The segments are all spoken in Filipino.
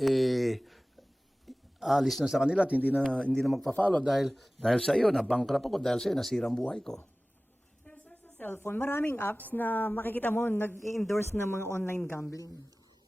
eh, alis na sa kanila at hindi na, hindi na magpa-follow dahil, dahil sa iyo, na-bankrupt ako, dahil sa iyo, nasira ang buhay ko. Pero sir, sa cellphone, maraming apps na makikita mo nag-endorse ng mga online gambling.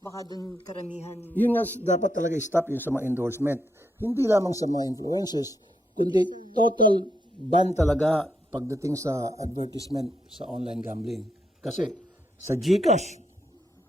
Baka doon karamihan. Yun nga, dapat talaga i-stop yun sa mga endorsement. Hindi lamang sa mga influencers, kundi total ban talaga pagdating sa advertisement sa online gambling. Kasi sa GCash,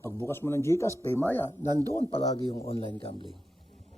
pagbukas mo ng GCash, Paymaya, nandoon palagi yung online gambling.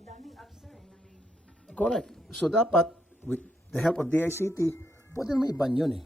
Daming apps sir. Na may... Correct. So dapat, with the help of DICT, pwede naman i-ban yun eh.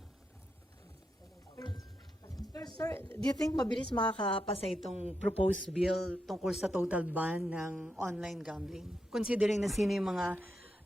Pero sir, do you think mabilis makakapasa itong proposed bill tungkol sa total ban ng online gambling? Considering na sino yung mga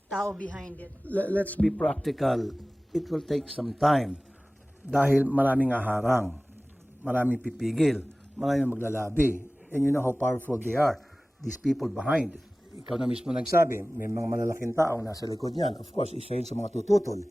tao behind it. Le- let's be practical. It will take some time dahil maraming aharang, maraming pipigil, maraming maglalabi. And you know how powerful they are. These people behind. Ikaw na mismo nagsabi, may mga malalaking tao nasa likod niyan. Of course, isa yun sa mga tututol.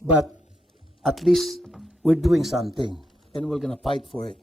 But at least we're doing something and we're gonna fight for it.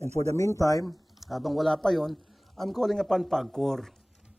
And for the meantime, habang wala pa yon, I'm calling upon PAGCOR.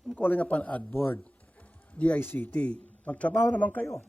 I'm calling upon AdBoard, DICT. Magtrabaho naman kayo.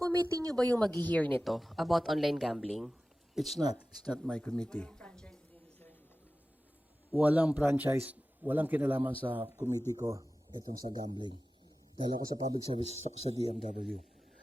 Committee niyo ba yung mag-hear nito about online gambling? It's not. It's not my committee. Walang franchise, walang kinalaman sa committee ko itong sa gambling. Dahil ako sa public service ako sa DMW.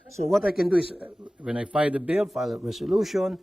So what I can do is, uh, when I file the bill, file a resolution,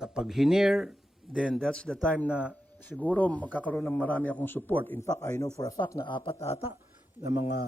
pag hinir, then that's the time na siguro magkakaroon ng marami akong support. In fact, I know for a fact na apat ata na mga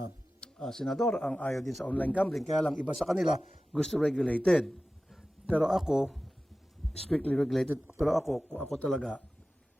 uh, senador ang ayaw din sa online gambling. Kaya lang iba sa kanila gusto regulated. Pero ako, strictly regulated. Pero ako, kung ako talaga,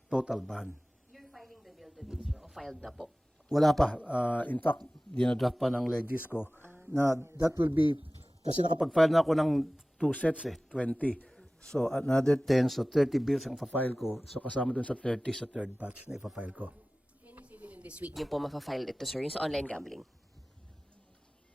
total ban. You're filing the bill today, sir, o filed na po? Wala pa. Uh, in fact, dinadraft pa ng legis ko na that will be, kasi nakapag-file na ako ng two sets eh, 20. So another 10, so 30 bills ang pa-file ko. So kasama dun sa 30 sa third batch na ipa-file ko. Can you say within this week niyo po ma-file ito, sir, yung sa online gambling?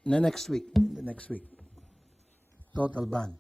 Na next week, the next week. Total ban.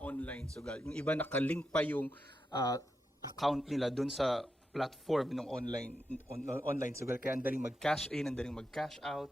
Mag-online sugal. Yung iba nakalink pa yung ah, account nila dun sa platform ng online on- online sugal kaya ang daling mag-cash in, ang daling mag-cash out.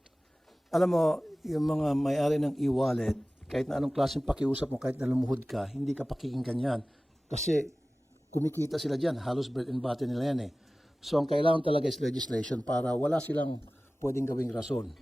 Alam mo, yung mga may-ari ng e-wallet, kahit na anong klaseng pakiusap mo, kahit na lumuhod ka, hindi ka pakikinggan yan. Kasi kumikita sila dyan. Halos bread and butter nila yan eh. So ang kailangan talaga is legislation para wala silang pwedeng gawing rason.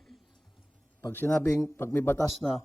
Pag sinabing, pag may batas na,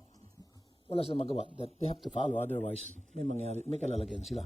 wala silang magawa. That they have to follow. Otherwise, may mangyari, may kalalagyan sila.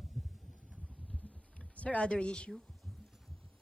Sir, other issue?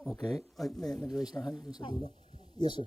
Okay? Ay, may nag-raise na hand dun sa dulo. Yes, sir.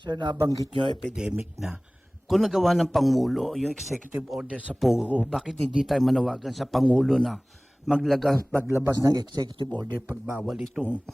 Sir, nabanggit nyo epidemic na. Kung nagawa ng Pangulo yung executive order sa POGO, bakit hindi tayo manawagan sa Pangulo na maglagas, maglabas ng executive order pagbawal itong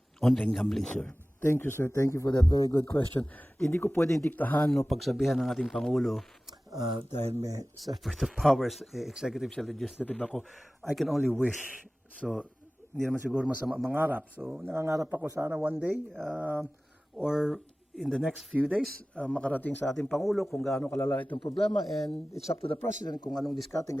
online gambling, sir? Thank you, sir. Thank you for that very good question. Hindi ko pwedeng diktahan no pagsabihan ng ating Pangulo uh, dahil may separate powers, eh, executive siya, legislative ako. I can only wish. So, hindi naman siguro masama mangarap. So, nangangarap ako sana one day uh, or in the next few days, uh, makarating sa ating Pangulo kung gaano kalala itong problema and it's up to the President kung anong discarding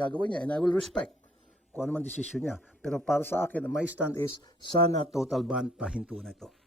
gagawin niya and I will respect kung ano man desisyon niya. Pero para sa akin, my stand is sana total ban pahinto na ito.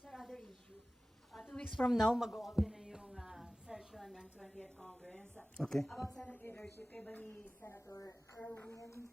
Sir, other issue. Uh, two weeks from now, mag-open na yung uh, session ng 20th Congress. Okay. About Senate leadership, kay ba ni Senator Erwin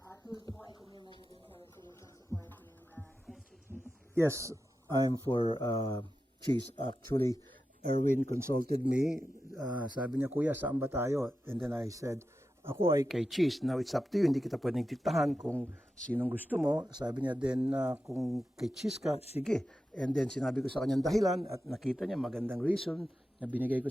uh, Tulfo ay kung may magiging sa resolution supporting uh, SHP? Yes, I'm for uh, cheese. Actually, Erwin consulted me. Uh, sabi niya, Kuya, saan ba tayo? And then I said, ako ay kay cheese. Now it's up to you. Hindi kita pwedeng diktahan kung sinong gusto mo. Sabi niya then uh, kung kay cheese ka, sige. And then sinabi ko sa kanya dahilan at nakita niya magandang reason na binigay ko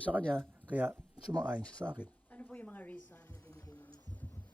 sa kanya. Kaya sumang-ayon siya sa akin. Ano po yung mga reason na binigay mo?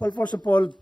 Well, first of all,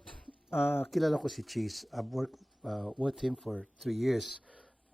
uh, kilala ko si Cheese. I've worked uh, with him for three years.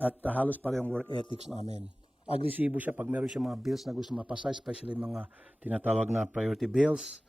At uh, halos parehong work ethics namin. Agresibo siya pag meron siya mga bills na gusto mapasa, especially mga tinatawag na priority bills.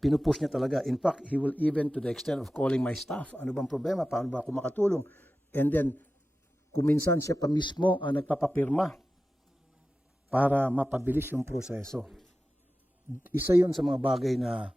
Pinupush niya talaga. In fact, he will even to the extent of calling my staff. Ano bang problema? Paano ba ako makatulong? And then, kuminsan siya pa mismo ang nagpapapirma para mapabilis yung proseso. Isa yun sa mga bagay na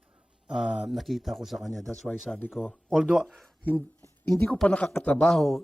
ah, nakita ko sa kanya. That's why sabi ko, although hin- hindi ko pa nakakatrabaho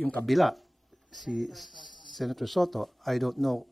yung kabila, si Senator Soto, I don't know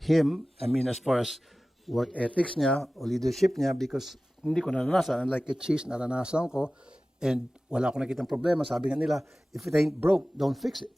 him, I mean as far as work ethics niya o leadership niya because hindi ko naranasan. Unlike a cheese, naranasan ko and wala akong nakitang problema. Sabi nga nila, if it ain't broke, don't fix it.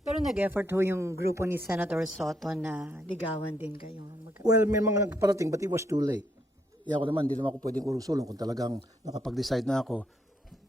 Pero nag-effort ho yung grupo ni Senator Soto na ligawan din kayo. Mag- Well, may mga nagparating but it was too late. Kaya ako naman, hindi naman ako pwedeng urusulong kung talagang nakapag-decide na ako,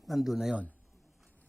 nandun na yon.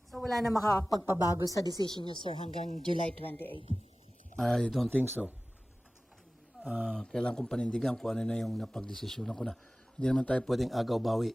So wala na makapagpabago sa decision niyo, sir, hanggang July 28. I don't think so. Ah, kailangan kong panindigan kung ano na yung napagdesisyonan ko na. Hindi naman tayo pwedeng agaw-bawi.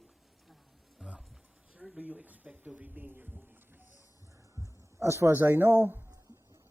As far as I know,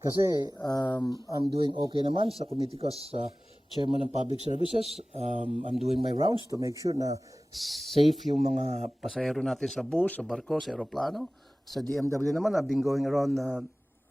kasi um, I'm doing okay naman sa committee ko sa chairman ng public services. Um, I'm doing my rounds to make sure na safe yung mga pasahero natin sa bus, sa barko, sa aeroplano. Sa DMW naman, I've been going around uh,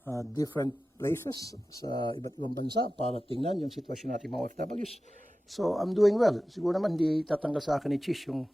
uh, different places sa iba't ibang bansa para tingnan yung sitwasyon natin mga OFWs. So I'm doing well. Siguro naman hindi tatanggal sa akin ni Chish yung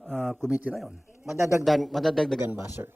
uh, committee na yon. Madadagdan, madadagdagan ba, sir?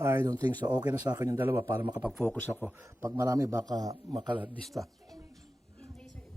I don't think so. Okay na sa akin yung dalawa para makapag-focus ako. Pag marami, baka makadistract.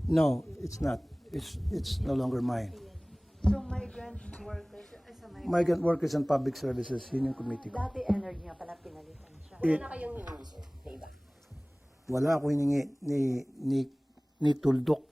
No, it's not. It's it's no longer mine. So migrant workers, sa Migrant workers and public services, yun yung committee ko. Dati energy nga pala pinalitan siya. Wala na kayong hiningi, sir, na iba. Wala ako hiningi ni, ni, ni Tuldok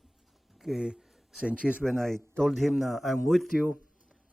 kay Sanchez when I told him na I'm with you,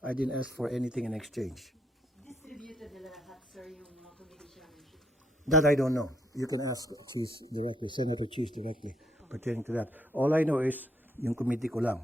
I didn't ask for anything in exchange. Distributed nila lahat, sir, yung mga committee chairmanship. That I don't know. You can ask Cheese directly, Senator Cheese directly pertaining to that. All I know is yung committee ko lang.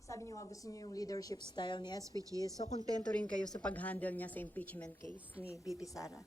Sabi niyo nga gusto niyo yung leadership style ni SPG. So kontento rin kayo sa pag-handle niya sa impeachment case ni BP Sara.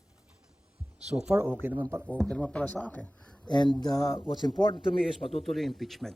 So far, okay naman, pa- okay naman para sa akin. And uh, what's important to me is matutuloy impeachment.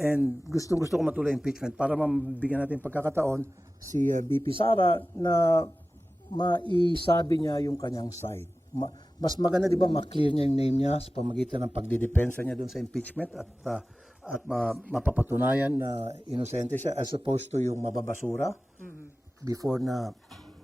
And gustong gusto ko matuloy impeachment para mabigyan natin pagkakataon si uh, BP Sara na maisabi niya yung kanyang side. Ma- mas maganda 'di ba ma-clear niya yung name niya sa pamagitan ng pagdidepensa niya doon sa impeachment at uh, at ma- mapapatunayan na inosente siya as opposed to yung mababasura before na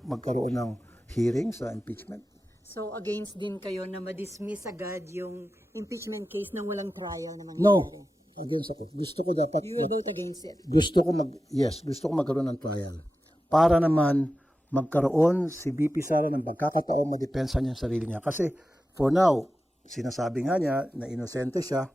magkaroon ng hearing sa impeachment. So against din kayo na ma-dismiss agad yung impeachment case nang walang trial naman. No, against ako. Gusto ko dapat You will vote against it. gusto ko mag yes, gusto ko magkaroon ng trial. Para naman magkaroon si BP Sara ng pagkakataon madepensa niya ang sarili niya kasi for now sinasabi nga niya na inosente siya.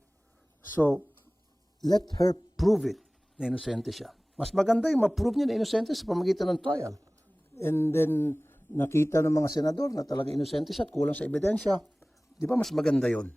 So let her prove it na inosente siya. Mas maganda yung ma-prove niya na inosente sa pamagitan ng trial. And then nakita ng mga senador na talaga inosente siya at kulang sa ebidensya. Di ba mas maganda yon?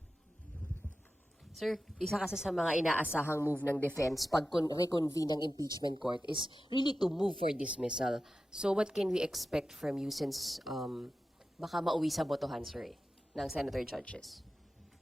Sir, isa kasi sa mga inaasahang move ng defense pag con- reconvene ng impeachment court is really to move for dismissal. So what can we expect from you since um, baka mauwi sa botohan, sir, eh, ng senator judges?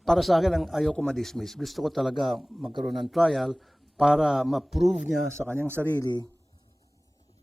para sa akin, ang ayaw ko ma-dismiss. Gusto ko talaga magkaroon ng trial para ma-prove niya sa kanyang sarili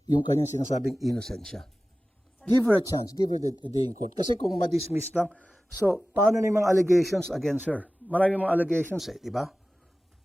yung kanyang sinasabing innocent. Give her a chance. Give her the, a day in court. Kasi kung ma-dismiss lang, so paano na yung mga allegations against her? Marami mga allegations eh, di ba?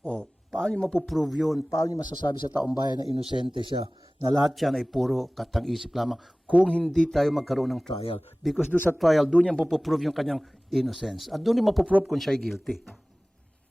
O, paano niyo mapuprove yun? Paano niyo masasabi sa taong bayan na inosente siya? Na lahat yan ay puro katang-isip lamang kung hindi tayo magkaroon ng trial. Because doon sa trial, doon niya mapuprove yung kanyang innocence. At doon niya mapuprove kung siya ay guilty.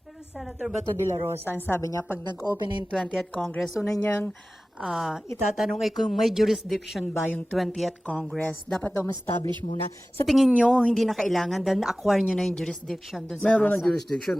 Pero Senator Bato de la Rosa, ang sabi niya, pag nag-open na yung 20th Congress, una niyang ah, itatanong ay kung may jurisdiction ba yung 20th Congress. Dapat daw ma-establish muna. Sa tingin niyo, hindi na kailangan dahil na-acquire niyo na yung jurisdiction dun sa Meron ng jurisdiction.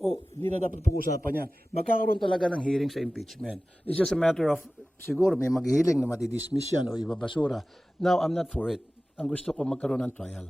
O, hindi na dapat pag-usapan yan. Magkakaroon talaga ng hearing sa impeachment. It's just a matter of, siguro may maghihiling na matidismiss yan o ibabasura. Now, I'm not for it. Ang gusto ko magkaroon ng trial.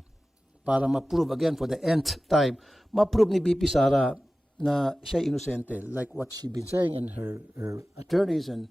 Para ma-prove, again, for the nth time, ma-prove ni BP Sara na siya inosente. Like what she been saying and her, her attorneys and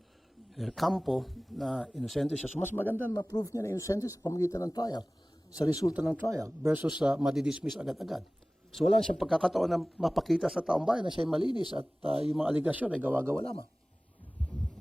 campo na inosente siya. So, mas maganda na ma-prove niya na inosente sa pamagitan ng trial. Sa resulta ng trial versus sa madidismiss agad-agad. So wala siyang pagkakataon na mapakita sa taong bayan na siya ay malinis at uh, yung mga aligasyon ay gawa-gawa lamang.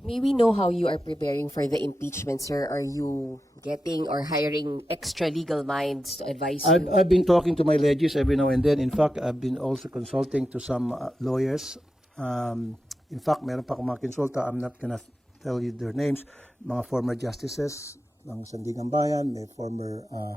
May we know how you are preparing for the impeachment, sir? Are you getting or hiring extra legal minds to advise I've, you? I've been talking to my legis every now and then. In fact, I've been also consulting to some uh, lawyers. Um, in fact, meron pa akong mga konsulta. I'm not gonna tell you their names. Mga former justices ng Sandigan Bayan, may former uh,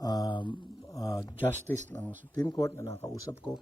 um, uh, justice ng Supreme Court na nakausap ko.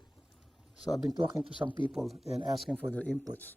So I've been talking to some people and asking for their inputs.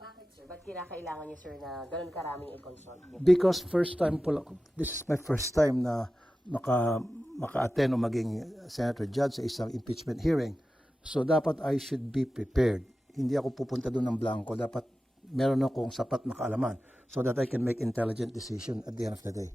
Bakit, sir? Ba't kinakailangan niyo, sir, na ganun karaming i-consult niyo? Because first time po this is my first time na maka, maka-attend o maging senator judge sa isang impeachment hearing. So dapat I should be prepared. Hindi ako pupunta doon ng blanco. Dapat meron akong sapat na kaalaman so that I can make intelligent decision at the end of the day.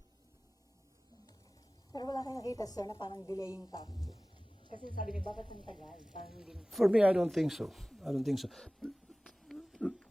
Pero wala kang nakita, sir, na parang delay yung tactic. Kasi sabi niya, bakit ang tagal? Parang hindi For me, I don't think so. I don't think so.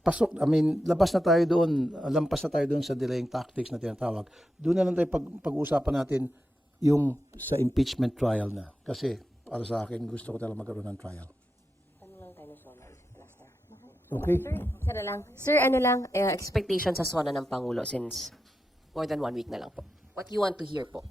Pasok, I mean, labas na tayo doon, lampas na tayo doon sa delaying tactics na tinatawag. Doon na lang tayo pag, pag-uusapan natin yung sa impeachment trial na. Kasi para sa akin, gusto ko talaga magkaroon ng trial. Ano lang tayo na SONA? Last time. Okay? Sir, lang? Sir, ano lang, eh, expectation sa SONA ng Pangulo since more than one week na lang po. What you want to hear po?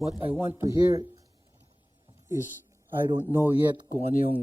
What I want to hear is, I don't know yet kung ano yung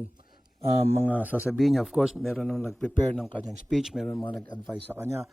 ah, mga sasabihin niya. Of course, meron nang nag-prepare ng kanyang speech, meron mga nag-advise sa kanya.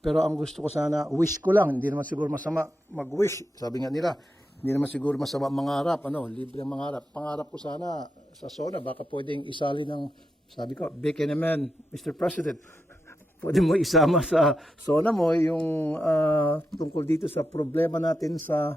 Pero ang gusto ko sana, wish ko lang, hindi naman siguro masama mag-wish. Sabi nga nila, hindi naman siguro masama mangarap, ano, libre ang mangarap. Pangarap ko sana sa SONA, baka pwedeng isali ng, sabi ko, big naman, Mr. President, pwede mo isama sa SONA mo yung ah, tungkol dito sa problema natin sa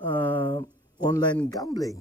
ah, online gambling.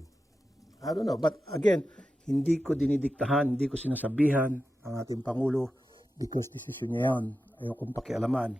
I don't know. But again, hindi ko dinidiktahan, hindi ko sinasabihan ang ating Pangulo because decision niya yan. Ayokong pakialaman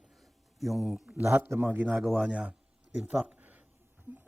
yung lahat ng mga ginagawa niya. In fact,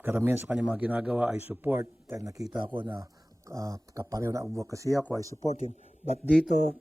karamihan sa kanyang mga ginagawa ay support dahil nakita ko na uh, kapareho na advocacy ako, I support him. But dito,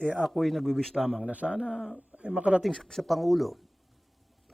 eh, ako'y nag-wish lamang na sana eh, makarating sa, sa Pangulo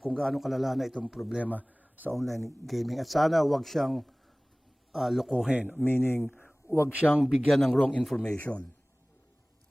kung gaano kalala na itong problema sa online gaming. At sana wag siyang uh, lokohin, meaning wag siyang bigyan ng wrong information.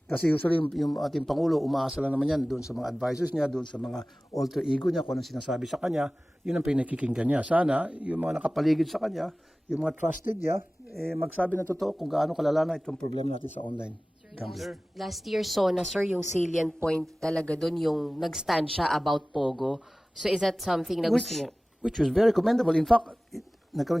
Kasi usually yung, yung ating Pangulo, umaasa lang naman yan doon sa mga advisors niya, doon sa mga alter ego niya, kung anong sinasabi sa kanya, yun ang pinakikinggan niya. Sana, yung mga nakapaligid sa kanya, yung mga trusted niya, eh, magsabi ng totoo kung gaano kalala na itong problema natin sa online gambling. Last year, SONA, sir, yung salient point talaga doon yung nag-stand siya about Pogo. So is that something na gusto which, niyo? which was very commendable. In fact, it, nagkaroon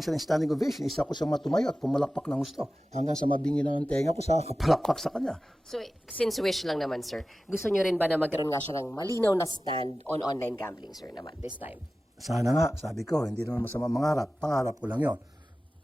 siya ng standing ovation. Isa ko sa matumayo at pumalakpak ng gusto. Hanggang sa mabingi ng tenga ko sa kapalakpak sa kanya. So since wish lang naman, sir, gusto niyo rin ba na magkaroon nga siya ng malinaw na stand on online gambling, sir, naman this time? Sana nga, sabi ko, hindi naman masama mangarap. Pangarap ko lang yon.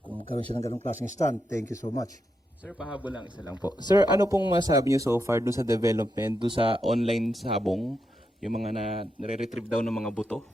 Kung magkaroon siya ng ganong klaseng stand, thank you so much. Sir, pahabol lang isa lang po. Sir, ano pong masabi niyo so far doon sa development, doon sa online sabong, yung mga na nare-retrieve daw ng mga buto?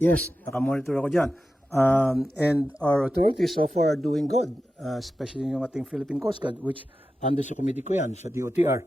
Yes, nakamonitor ako dyan. Um, and our authorities so far are doing good, uh, especially yung ating Philippine Coast Guard, which under sa committee ko yan, sa DOTR.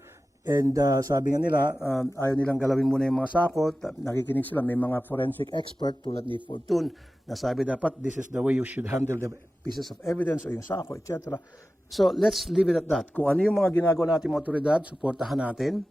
And uh, sabi nga nila, um, ayaw nilang galawin muna yung mga sakot. Nakikinig sila, may mga forensic expert tulad ni Fortune na sabi dapat this is the way you should handle the pieces of evidence o yung sako, etc. So let's leave it at that. Kung ano yung mga ginagawa natin mga otoridad, suportahan natin.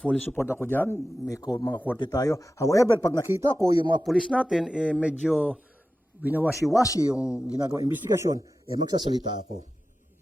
Fully support ako dyan. May ko, mga korte tayo. However, pag nakita ko yung mga pulis natin, eh, medyo winawashi-washi yung ginagawa investigasyon, eh magsasalita ako.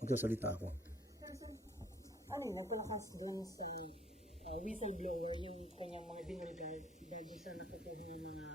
Magsasalita ako. Ano, nagpalakas doon sa uh, whistleblower yung kanyang mga binulgar dahil sa nakukuha ng mga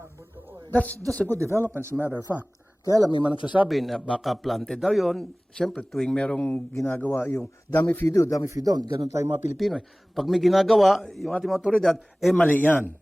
uh, buto That's, that's a good development, as a matter of fact. Kaya lang, may mga na baka planted daw yun. Siyempre, tuwing merong ginagawa yung damn if you do, damn if you don't. Ganun tayo mga Pilipino. Eh. Pag may ginagawa, yung ating mga otoridad, eh mali yan.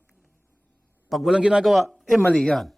Pag walang ginagawa, eh mali yan.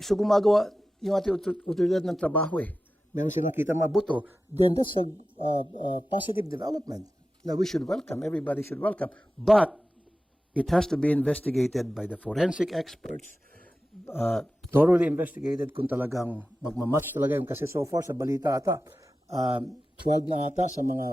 So gumagawa yung ating otor- otoridad ng trabaho eh. Meron silang nakita mga buto. Then that's a uh, uh, positive development that we should welcome. Everybody should welcome. But it has to be investigated by the forensic experts, uh, thoroughly investigated kung talagang magmamatch talaga yung kasi so far sa balita ata, um, 12 na ata sa mga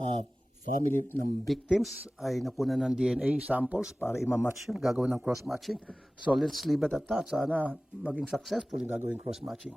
uh, family ng victims ay nakuna ng DNA samples para imamatch yun, gagawin ng cross-matching. So let's leave it at that. Sana maging successful yung gagawin cross-matching.